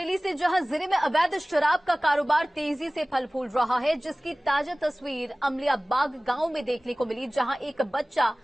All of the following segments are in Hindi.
बरेली से, जहाँ ज़िले में अवैध शराब का कारोबार तेज़ी से फल फूल रहा है, जिसकी ताज़ा तस्वीर अमलिया बाग गाँव में देखने को मिली, जहाँ एक बच्चा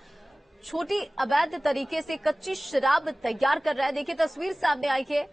छोटी अवैध तरीके से कच्ची शराब तैयार कर रहा है। देखिए, तस्वीर सामने आई है।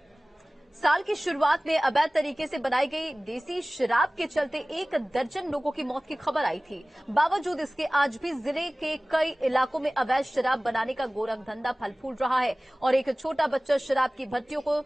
साल की शुरुआत में अवैध तरीके से बनाई गई देसी शराब के चलते एक दर्जन लोगों की मौत की खबर आई थी। बावजूद इसके, आज भी ज़िले के कई इलाकों में अवैध शराब बनाने का गोरख धंधा फल फूल रहा है और एक छोटा बच्चा शराब की भट्टियों को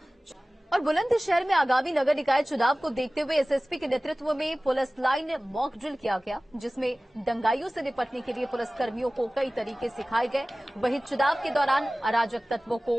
और बुलंदशहर में आगामी नगर निकाय चुनाव को देखते हुए एसएसपी के नेतृत्व में पुलिस लाइन मॉक ड्रिल किया गया, जिसमें दंगाइयों से निपटने के लिए पुलिस कर्मियों को कई तरीके सिखाए गए। वहीं चुनाव के दौरान अराजक तत्वों को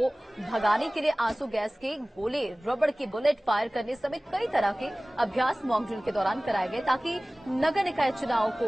भगाने के लिए आँसू गैस के गोले, रबड़ के बुलेट फायर करने समेत कई तरह के अभ्यास मॉक ड्रिल के दौरान कराए गए, ताकि नगर निकाय चुनाव को